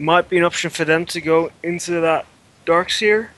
might be an option for them to go into that Darkseer.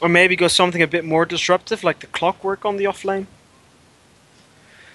Or maybe go something a bit more disruptive, like the Clockwork on the offlane.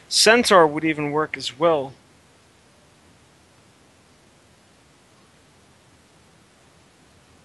Centaur would even work as well.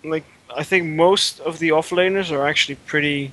Like, I think most of the offlaners are actually pretty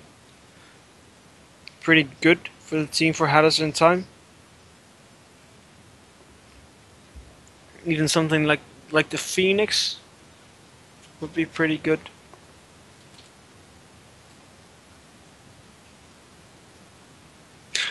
pretty good for the team for Hatters in time. Even something like like the Phoenix would be pretty good.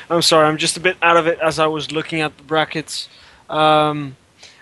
I'm sorry, I'm just a bit out of it as I was looking at the brackets. Um,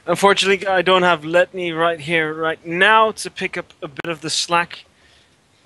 unfortunately, I don't have Ledney right here right now to pick up a bit of the slack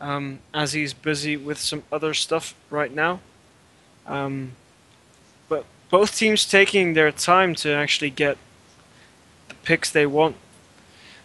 um, as he's busy with some other stuff right now. Um, but both teams taking their time to actually get the picks they want.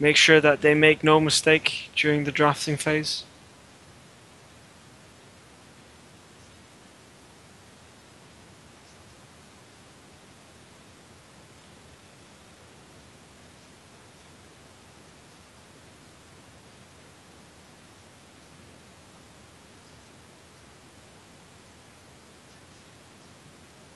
Make sure that they make no mistake during the drafting phase.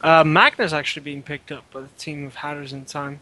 Uh, Magna's actually being picked up by the team of Hatters in time.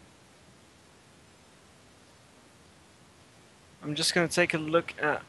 I'm just going to take a look at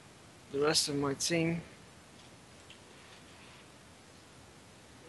the rest of my team.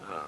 Uh,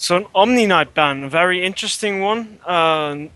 So an Omni Knight ban, a very interesting one. Uh,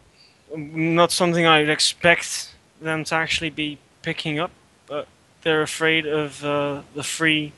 not something I'd expect them to actually be picking up, but they're afraid of uh, the free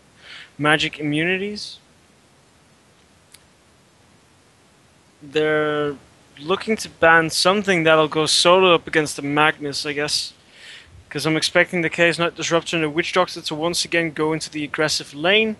magic immunities. They're looking to ban something that'll go solo up against the Magnus, I guess. Because I'm expecting the Chaos Knight Disruptor and the Witch Doctor to once again go into the aggressive lane.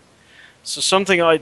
So something I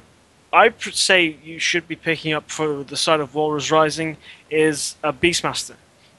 I say you should be picking up for the side of Walrus Rising is a Beastmaster.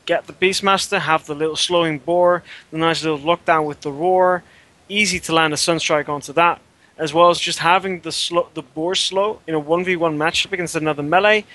Get the Beastmaster, have the little slowing boar, the nice little lockdown with the roar, easy to land a Sunstrike onto that, as well as just having the slow, the boar slow in a 1v1 matchup against another melee,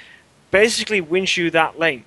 basically wins you that lane.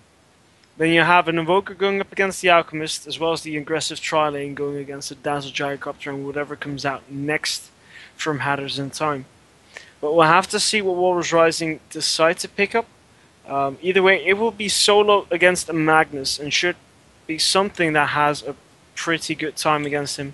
Then you have an Invoker going up against the Alchemist, as well as the aggressive Tri lane going against the Dazzle Gyrocopter and whatever comes out next from Hatters in time. But we'll have to see what Walrus Rising decide to pick up. Um, either way, it will be solo against a Magnus and should be something that has a pretty good time against him.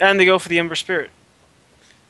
And they go for the Ember Spirit.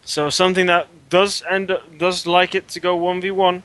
So something that does end does like it to go 1v1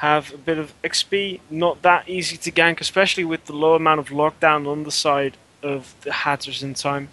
have a bit of XP, not that easy to gank, especially with the low amount of lockdown on the side of the Hatters in time.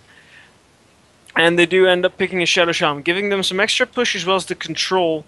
And they do end up picking a Shadow Shaman, giving them some extra push as well as the control.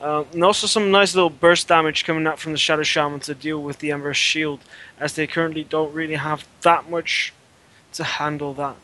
Uh, and also some nice little burst damage coming out from the Shadow Shaman to deal with the Ember Shield, as they currently don't really have that much to handle that.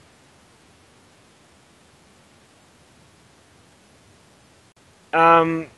Um,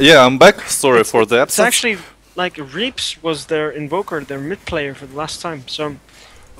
yeah, I'm back. Sorry for the absence. It's actually like Reaps was their invoker, their mid player for the last time. So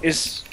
is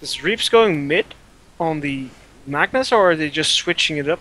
is Reaps going mid on the Magnus, or are they just switching it up?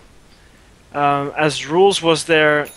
Um, as rules was their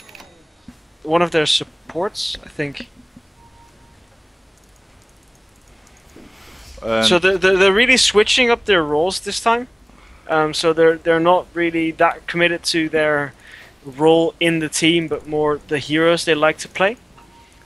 one of their supports, I think. So they're, they're they're really switching up their roles this time. Um, so they're they're not really that committed to their role in the team, but more the heroes they like to play.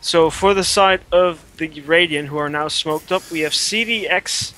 So for the side of the Radiant, who are now smoked up, we have CDX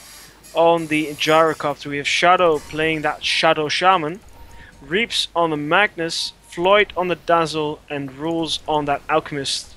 on the Gyrocopter. We have Shadow playing that Shadow Shaman, Reaps on the Magnus, Floyd on the Dazzle, and Rules on that Alchemist.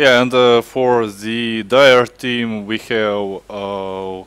Yeah, and uh, for the Dire team, we have uh,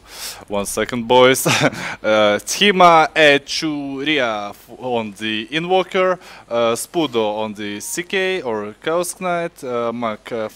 one second, boys. uh, Tima Echuria on the Invoker, uh, Spudo on the CK or Chaos Knight, uh, uh,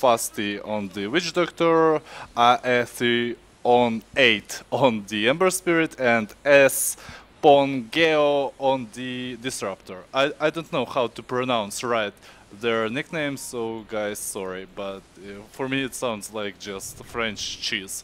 on the Witch Doctor, AE3 on 8 on the Ember Spirit, and S. Pongeo on the Disruptor. I, I don't know how to pronounce right their nicknames, so guys, sorry, but uh, for me it sounds like just French cheese.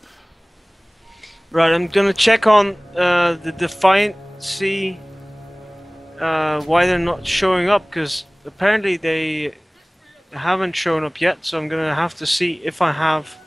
Right, I'm gonna check on uh, the Defiant, see uh, why they're not showing up, because apparently they haven't shown up yet, so I'm gonna have to see if I have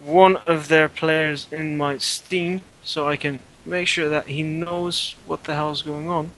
one of their players in my Steam, so I can make sure that he knows what the hell's going on.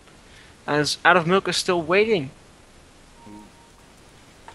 As Out of Milk is still waiting.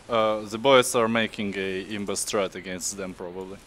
Uh, the boys are making a imba strat against them probably.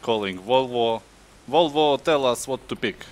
Calling Volvo. Volvo, tell us what to pick.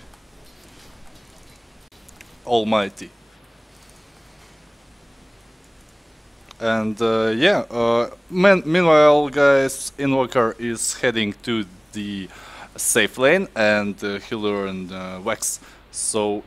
Almighty. And uh, yeah, uh, meanwhile, guys, Invoker is heading to the safe lane and uh, he learned uh, Wex. So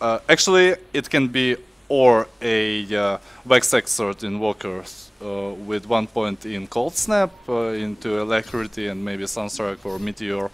uh, actually, it can be or a uh, Wex Exort Invoker uh, with one point in Cold Snap uh, into Alacrity and maybe Sunstrike or Meteor,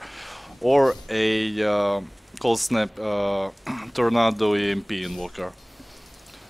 or a uh, Cold Snap uh, Tornado EMP in Invoker.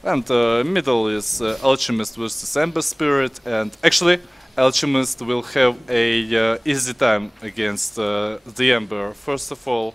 And uh, middle is uh, Alchemist versus Ember Spirit, and actually Alchemist will have a easy time against the Ember. First of all,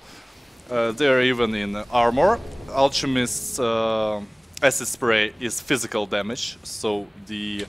uh, they're even in armor. Alchemist's uh, acid spray is physical damage, so the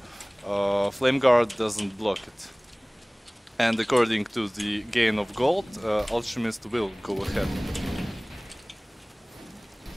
uh, flame guard doesn't block it. And according to the gain of gold, uh, Alchemist will go ahead.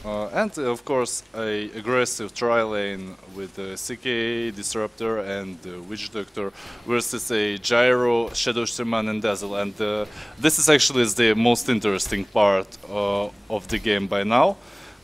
Uh, and uh, of course, a aggressive tri lane with the CK Disruptor and uh, Witch Doctor versus a Gyro, Shadow Shaman, and Dazzle. And uh, this is actually the most interesting part uh, of the game by now,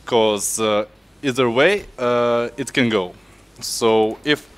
because uh, either way uh, it can go. So if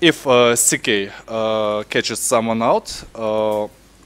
if CK catches someone out,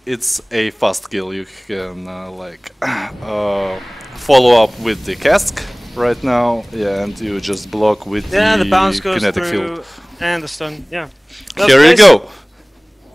it's a fast kill. You can uh, like uh, follow up with the cask right now, yeah, and you just block with Yeah, the, the bounce goes kinetic through, field. and the stun. Yeah. Here you go.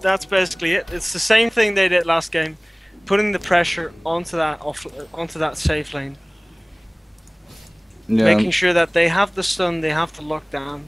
That's basically it. It's the same thing they did last game, putting the pressure onto that off, onto that safe lane, Yeah. making sure that they have the stun, they have the lockdown.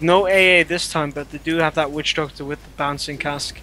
No AA this time, but they do have that witch doctor with the bouncing cask.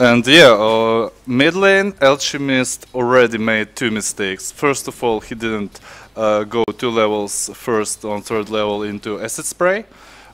And yeah, uh, mid lane, Alchemist already made two mistakes. First of all, he didn't uh, go two levels first on third level into acid spray,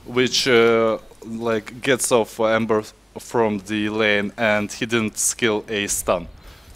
which uh, like gets off Ember from the lane, and he didn't skill a stun.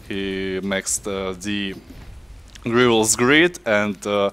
He maxed uh, the Greevil's Greed, and uh,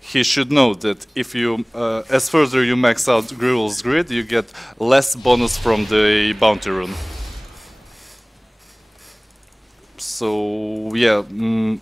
he should know that if you, uh, as further you max out Greevil's Greed, you get less bonus from the bounty rune. So yeah,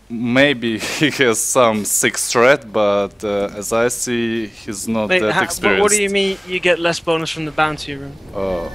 maybe he has some sick threat, but uh, as I see, he's not Wait, that ha- experienced. what, what do you mean you get less bonus from the bounty room? Uh,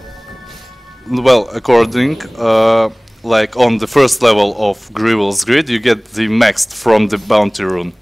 well, according, uh, like on the first level of Greevil's Greed, you get the maxed from the bounty rune.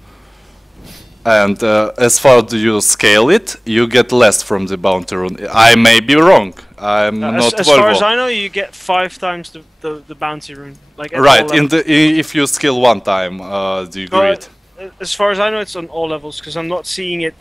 And uh, as far as you scale it, you get less from the bounty rune. I may be wrong. I'm Uh, not as, as far as I know, you get five times the, the, the bounty rune. Like Right, in the if you skill one time uh, the No, grid. uh, As far as I know, it's on all levels because I'm not seeing it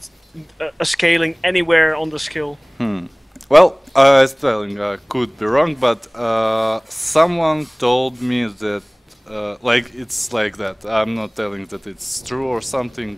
uh, uh, scaling anywhere on the skill. Hmm. Well, I was telling I could be wrong, but uh, someone told me that Uh, like it's like that. I'm not telling that it's true or something,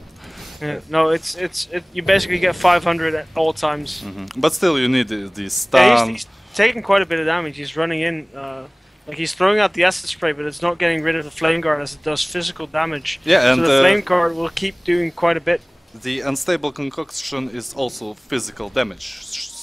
Yeah. No, it's it's it, you basically get 500 at all times. Mhm. but still you need the, the Yeah, he's, he's taking quite a bit of damage. He's running in, uh, like he's throwing out the acid spray, but it's not getting rid of the flame guard as it does physical damage. Yeah, and so the uh, flame guard will keep doing quite a bit. the unstable concoction is also physical damage.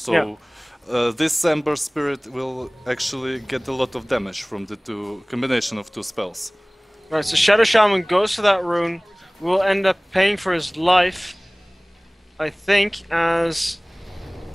So Yeah. uh, this Ember Spirit will actually get a lot of damage from the two combination of two spells. Right, so Shadow Shaman goes to that rune, will end up paying for his life, I think, as...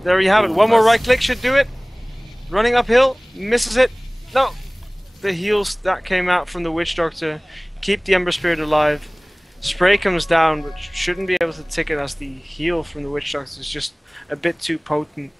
There you have it. One more right click should do it. Running uphill, misses it. No! The heals that came out from the Witch Doctor keep the Ember Spirit alive. Spray comes down, but shouldn't be able to take it as the heal from the Witch Doctor is just a bit too potent.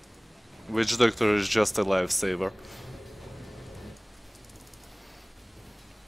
Witch Doctor is just a lifesaver.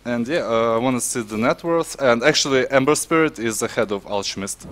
And yeah, uh, I want to see the net worth. And actually, Ember Spirit is ahead of Alchemist.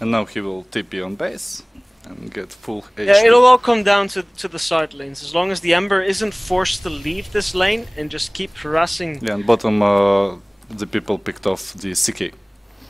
And now he will TP on base and get full HP. Yeah, it'll all come down to, to the side lanes. As long as the Ember isn't forced to leave this lane and just keep harassing Yeah, and bottom, uh, the people picked off the CK.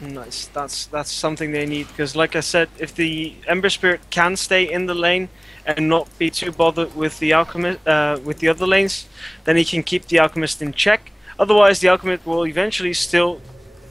Nice. That's that's something they need because, like I said, if the Ember Spirit can stay in the lane and not be too bothered with the alchemist, uh, with the other lanes, then he can keep the alchemist in check. Otherwise, the alchemist will eventually still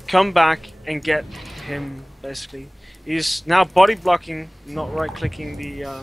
come back and get him. Basically, he's now body blocking, not right clicking the uh,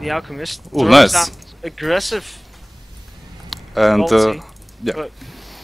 the alchemist. Throws nice. Aggressive And uh, yeah. but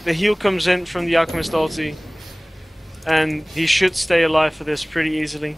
the heal comes in from the alchemist ulti, and he should stay alive for this pretty easily.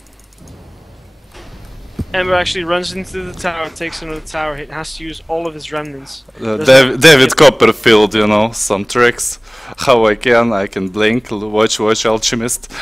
Ember actually runs into the tower, takes another tower hit, has to use all of his remnants. Uh, Dav- David Copperfield, you know, some tricks. How I can, I can blink, watch, watch Alchemist.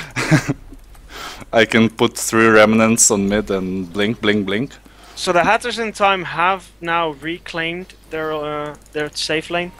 I can put three remnants on mid and blink, blink, blink. So the Hatters in time have now reclaimed their uh, their safe lane,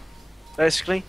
basically.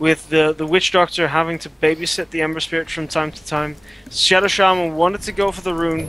With the the Witch Doctor having to babysit the Ember Spirit from time to time, Shadow Shaman wanted to go for the rune.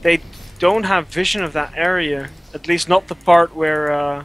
They don't have vision of that area, at least not the part where uh,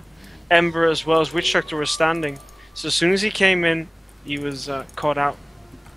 Ember as well as Witch Doctor were standing. So as soon as he came in, he was uh, caught out.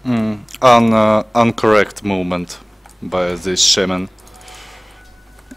Mm, un, uh, incorrect movement by this shaman.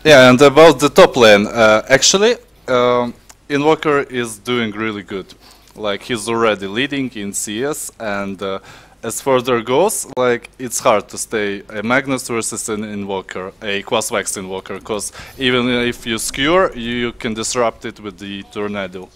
Yeah, and about the top lane, uh, actually, um, Invoker is doing really good. Like he's already leading in CS, and uh, as further goes, like it's hard to stay a Magnus versus an Invoker, a Quas Wex Invoker, because even if you skewer, you can disrupt it with the tornado.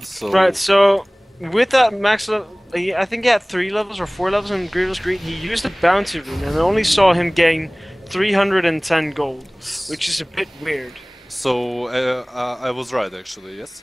So Right, so with that max level, I think he had three levels or four levels in Greevil's Greed. He used a bounty rune and I only saw him gain 310 gold, which is a bit weird. So uh, uh, I was right, actually. Yes.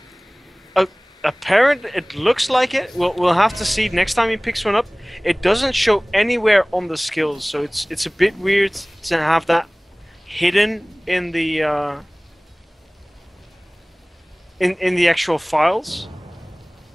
Apparent, it looks like it. We'll, we'll have to see next time he picks one up. It doesn't show anywhere on the skills, so it's it's a bit weird to have that hidden in the uh, in in the actual files.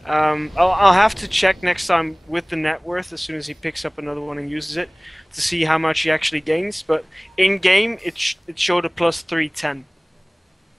Um, I'll, I'll have to check next time with the net worth as soon as he picks up another one and uses it to see how much he actually gains. But in game, it sh- it showed a plus three ten,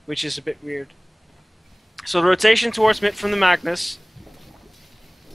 which is a bit weird. So the rotation towards mid from the Magnus.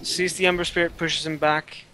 Sees the Ember Spirit, pushes him back.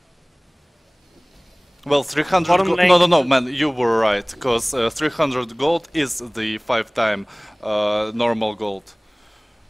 Well, 300 Bottom gold. No, no, no, man, you were right. Because uh, 300 gold is the five time uh, normal gold.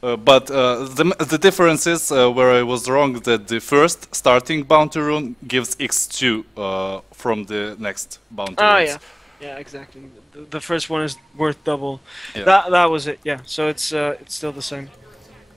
Uh, but uh, the, the difference is uh, where I was wrong that the first starting bounty rune gives x2 uh, from the next bounty runes. yeah. Yeah, exactly. The, the first one is worth double. Yeah. That that was it. Yeah. So it's uh, it's still the same.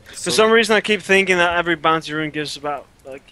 For some reason, I keep thinking that every bounty rune gives about like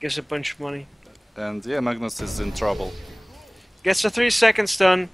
gives a bunch of money. And yeah, Magnus is in trouble. Gets a three second stun.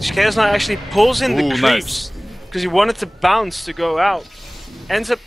Chaos Knight actually pulls in the creeps because he wanted to bounce to go out. Ends up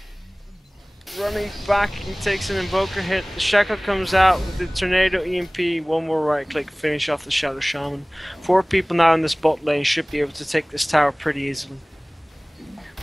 running back. He takes an invoker hit. The Shackle comes out with the tornado EMP. One more right click, finish off the Shadow Shaman. Four people now in this bot lane should be able to take this tower pretty easily.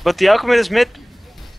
But the Alchemist is mid,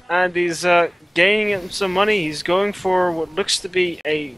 and he's uh, gaining some money. He's going for what looks to be a.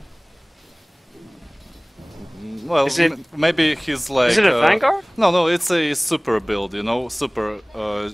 Mm, Well, it- maybe he's like. Is it a uh, Vanguard? No, no, it's a super build, you know, super. Uh,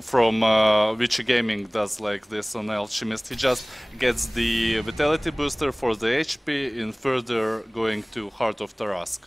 from uh, Witcher Gaming does like this on Alchemist. He just gets the Vitality booster for the HP in further going to Heart of Tarrasque.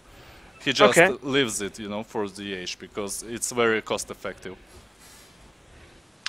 He just Okay. leaves it, you know, for the HP because it's very cost effective.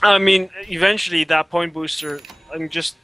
I mean, eventually that point booster. I'm just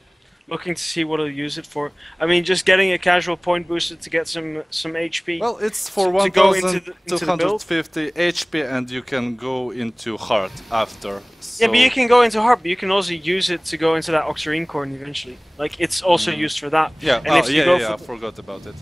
looking to see what I'll use it for. I mean, just getting a casual point booster to get some some HP. Well, it's for To- to go into the- into the build? 1250 HP and you can go into Heart after. So yeah, but you can go into heart, but you can also use it to go into that Octarine Core eventually. Like it's also mm. used for that. Yeah, and oh, if you yeah, go yeah, for I forgot about it.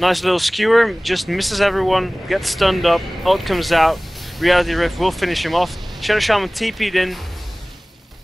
Nice little skewer, just misses everyone, gets stunned up, ult comes out, Reality Rift will finish him off. Shadow Shaman TP'd in,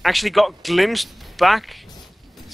actually got glimpsed back,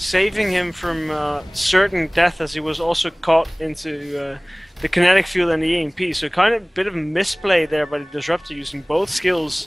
saving him from uh, certain death as he was also caught into uh, the kinetic field and the EMP. So kind of a bit of a misplay there by the Disruptor using both skills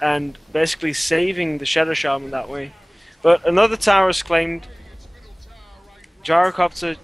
and basically saving the Shadow Shaman that way. But another tower is claimed. Gyrocopter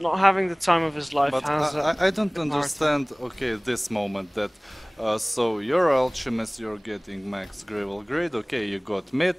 not having the time of his life But has I, I- I don't understand, okay, this moment that, uh, so your alchemist, you're getting max Greevil's Greed, okay, you got mid,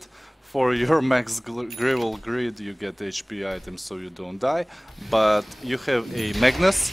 for your max Greevil's Greed you get HP items so you don't die, but you have a Magnus,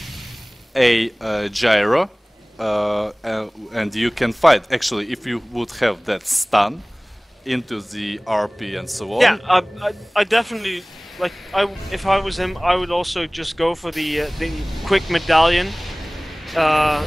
a uh, Gyro, uh, and you can fight, actually, if you would have that stun into the RP and so on. Yeah, I, I, I definitely like. I if I was him, I would also just go for the uh, the quick medallion, uh,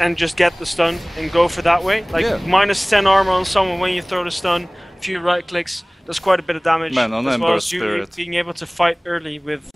and just get the stun and go for that way. Like Yeah. minus ten armor on someone when you throw the stun. A few right clicks, does quite a bit of damage. Man, on as well Ember as you Spirit. being able to fight early with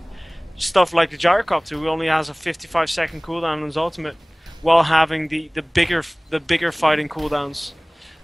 stuff like the Gyrocopter, who only has a 55 second cooldown on his ultimate, while having the the bigger the bigger fighting cooldowns.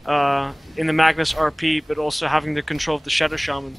Uh, in the Magnus RP, but also having the control of the Shadow Shaman.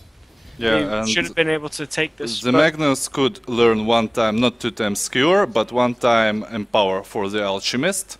yeah, He and should have been able to take this. The Magnus could learn one time, not two times Skewer, but one time Empower for the Alchemist.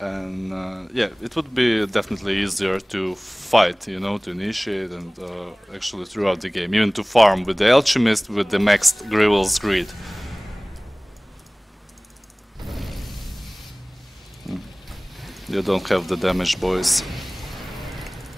And uh, yeah, it would be definitely easier to fight, you know, to initiate and uh, actually throughout the game, even to farm with the Alchemist with the maxed Greevil's Greed. Hmm. You don't have the damage, boys.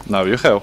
Now you have.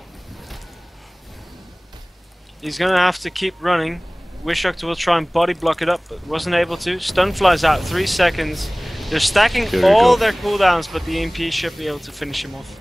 He's gonna have to keep running. Witch Doctor will try and body block it up, but wasn't able to. Stun flies out, three seconds. They're stacking all their cooldowns, but the EMP should be able to finish him off.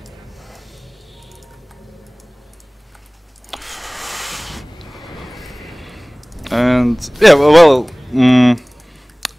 And yeah, well, well mm,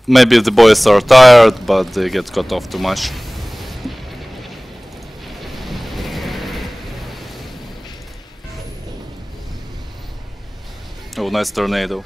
maybe the boys are tired, but they get cut off too much. Oh, nice tornado.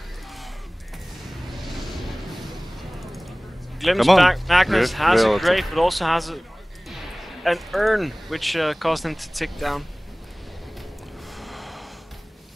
Glimpse back, Magnus Re- has a great, but also has a, an urn, which uh, caused him to tick down.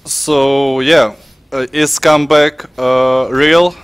So yeah, uh, is comeback uh, real?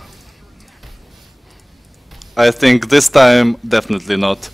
I think this time definitely not.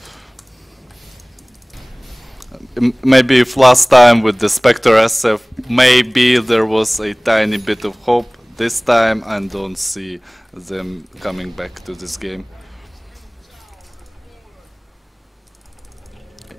M- Maybe if last time with the Spectre SF, maybe there was a tiny bit of hope. This time I don't see them coming back to this game.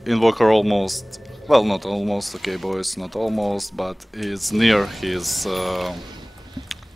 Invoker almost, well not almost, okay boys, not almost, but is near his uh,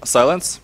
silence.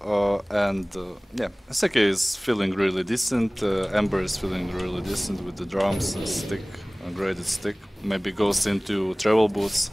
Uh, and uh, yeah, Seke is feeling really decent. Uh, Ember is feeling really decent with the drums, a stick, a graded stick. Maybe goes into travel boots.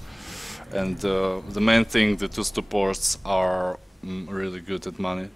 And uh, the main thing, the two supports are mm, really good at money.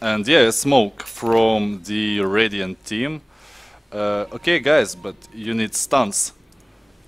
And yeah, smoke from the Radiant team. Uh, okay, guys, but you need stuns.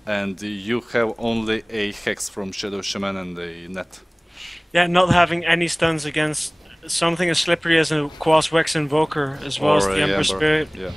And you have only a hex from Shadow Shaman and a net. Yeah, not having any stuns against something as slippery as a Quas Wex Invoker, as well as the a Ember Spirit. Yeah.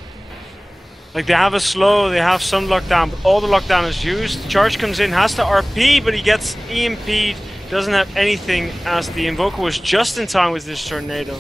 Like they have a slow, they have some lockdown, but all the lockdown is used. Charge comes in, has to RP, but he gets EMP'd. Doesn't have anything as the Invoker was just in time with this tornado.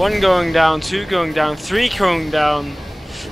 One going down, two going down, three going down.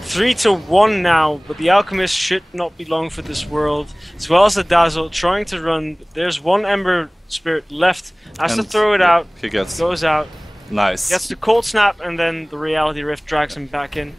Three to one now, but the Alchemist should not be long for this world. As well as the Dazzle trying to run. but There's one Ember Spirit left. Has to throw it out. He gets Goes out. nice. Gets the cold snap, and then the reality rift drags him back in.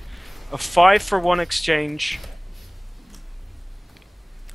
a five for one exchange.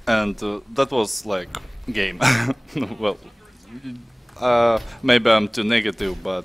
and uh, that was like game. well, uh, maybe I'm too negative, but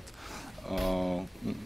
uh,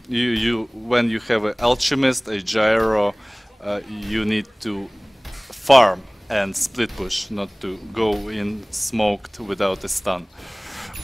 you you when you have an alchemist, a gyro, uh, you need to farm and split push, not to go in smoked without a stun.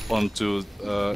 Onto uh,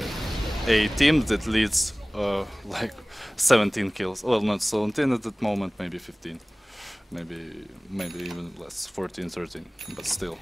a team that leads uh, like 17 kills. Well, not 17 at that moment, maybe 15 maybe maybe even less 14 13 but still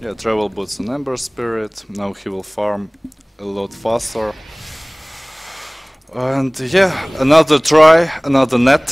yeah travel boots and ember spirit now he will farm a lot faster and yeah another try another net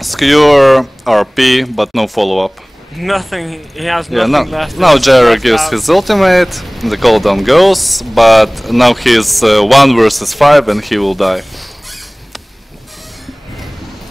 skewer rp but no follow-up Nothing. He has yeah nothing now, left. now Gyro gives out. his ultimate the cooldown goes but now he's uh, 1 versus 5 and he will die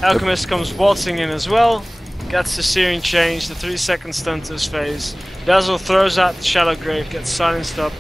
Alchemist comes waltzing in as well. Gets the Searing Chains, the 3 second stun to his face. Dazzle throws out the Shallow Grave, gets silenced up.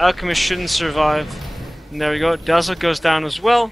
Alchemist shouldn't survive. And there we go, Dazzle goes down as well.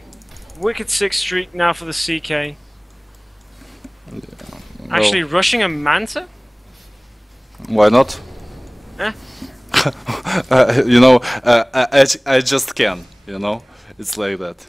Wicked 6 streak now for the CK. Actually, rushing a Manta? Why not? Eh? uh, you know, uh, I, I just can, you know? It's like that.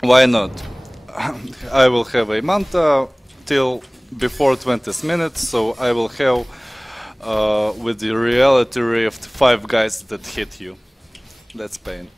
Why not? I will have a manta till before 20 minutes, so I will have uh, with the reality of five guys that hit you. That's pain.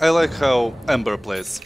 I like how Ember plays.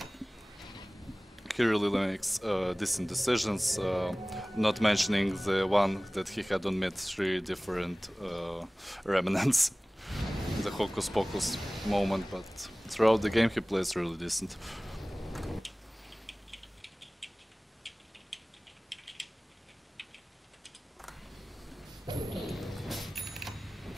He really makes uh, decent decisions, uh, not mentioning the one that he had on mid three different uh, remnants. the hocus pocus moment, but throughout the game he plays really decent.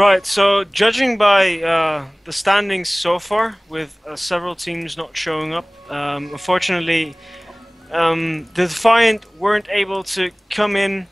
Right, so judging by uh, the standings so far, with uh, several teams not showing up, um, unfortunately, um, the Defiant weren't able to come in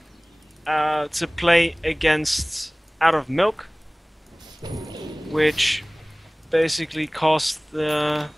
uh, to play against Out of Milk, which basically caused the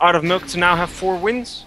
Out of Milk to now have four wins.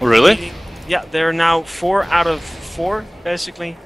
Really? Yeah, they're now four out of four, basically.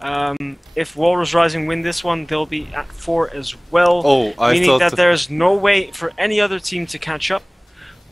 Um, if Walrus Rising win this one, they'll be at four as well. Oh, I meaning that that- there's no way for any other team to catch up,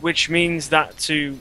which means that to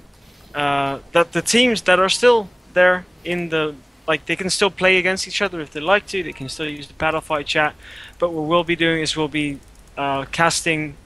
uh, that the teams that are still there in the like they can still play against each other if they like to. They can still use the battle fight chat. But what we'll be doing is we'll be uh, casting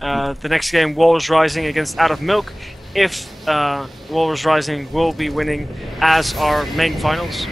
uh, the next game Walrus Rising against Out of Milk. If uh, Walrus Rising will be winning as our main finals.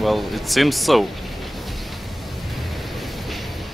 Well, it seems so.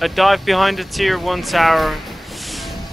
A dive behind a tier 1 tower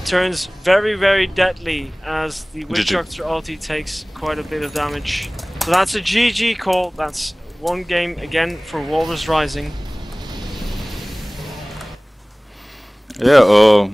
turns very, very deadly as the Witch GG. Doctor ulti takes quite a bit of damage. So that's a GG call. That's one game again for Walrus Rising. Yeah, uh,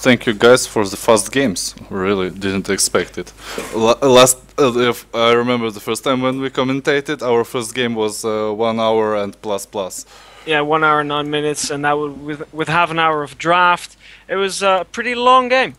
thank you guys for the fast games. Really didn't expect it. La- last, uh, if I remember the first time when we commentated, our first game was uh, one hour and plus plus. Yeah, one hour and nine minutes, and that would with with half an hour of draft. It was a pretty long game.